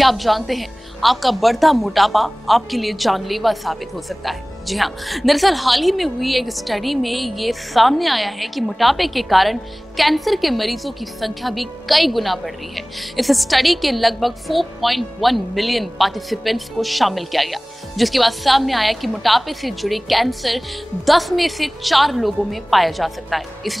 क्या आप जानते हैं, आपका बढ़ता मोटापा आपके लिए जानलेवा साबित हो सकता है? जी हाँ दरअसल हाल ही में हुई एक स्टडी में ये सामने आया है कि मोटापे के कारण कैंसर के मरीजों की संख्या भी कई गुना बढ़ रही है। इस स्टडी के लगभग 4.1 मिलियन पार्टिसिपेंट्स को शामिल किया गया, जिसके बाद सामने आया कि मोटापे से जुड़े कैंसर 10 में से चार लोगों में पाया जा सकता है। इस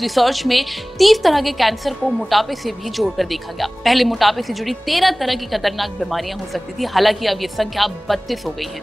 रिसर्च में 30 तरह के कैंसर को मोटापे से भी जोड़कर देखा गया। पहले मोटापे से जुड़ी 13 तरह की खतरनाक बीमारियाँ हो सकती थी, हालाँकि अब ये संख्या बत्तीस हो गई है।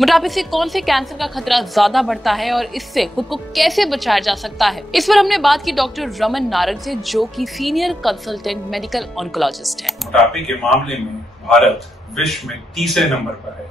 मोटापे से कौन से कैंसर का खतरा ज़्यादा बढ़ता है और इससे खुद को कैसे बचाया जा सकता है? इस पर हमने बात की डॉक्टर रमन नारंग से, जो की सीनियर कंसल्टेंट मेडिकल ऑन्कोलॉजिस्ट है। मोटापे के मामले में भारत विश्व में तीसरे नंबर पर है।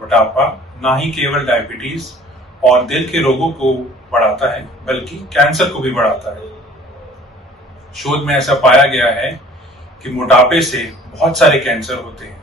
मोटापा न ही केवल डायबिटीज़ और दिल के रोगों को बढ़ाता है, बल्कि कैंसर को भी बढ़ाता है। शोध में ऐसा पाया गया है कि मोटापे से बहुत सारे कैंसर होते हैं,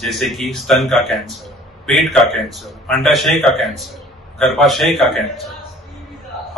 जैसे कि स्तन का कैंसर पेट का कैंसर अंडाशय का कैंसर गर्भाशय का कैंसर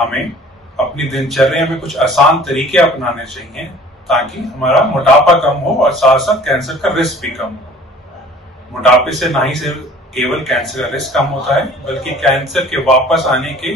हमें अपनी दिनचर्या में कुछ आसान तरीके अपनाने चाहिए, ताकि हमारा मोटापा कम हो और साथ साथ कैंसर का रिस्क भी कम हो। मोटापे से ना ही सिर्फ़ केवल कैंसर का रिस्क कम होता है, बल्कि कैंसर के वापस आने के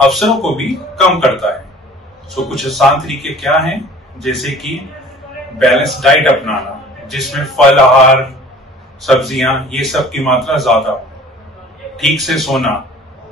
अवसरों को भी कम करता है। सो, कुछ आसान तरीके क्या हैं? जैसे कि बैलेंस डाइट अपनाना, जिसमें फल, आहार, सब्ज़ियाँ, ये सब की मात्रा ज़्यादा हो। ठीक से सोना,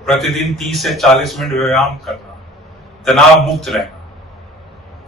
प्रतिदिन 30 से 40 मिनट व्यायाम करना तनाव मुक्त रहना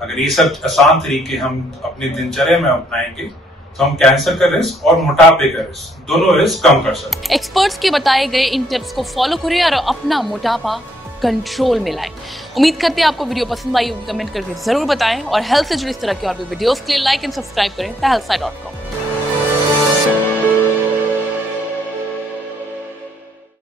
अगर ये सब आसान तरीके हम अपनी दिनचर्या में अपनाएँगे तो हम कैंसर का रिस्क और मोटापे का रिस्क, दोनों रिस्क कम कर सकते एक्सपर्ट्स के बताए गए इन टिप्स को फॉलो करें और अपना मोटापा कंट्रोल में लाएँ। उम्मीद करते हैं आपको वीडियो पसंद आई होगी। कमेंट करके ज़रूर बताएँ और हेल्थ से जुड़ी इस तरह की और भी वीडियोस के लिए लाइक एंड सब्सक्राइब करें द हेल्थ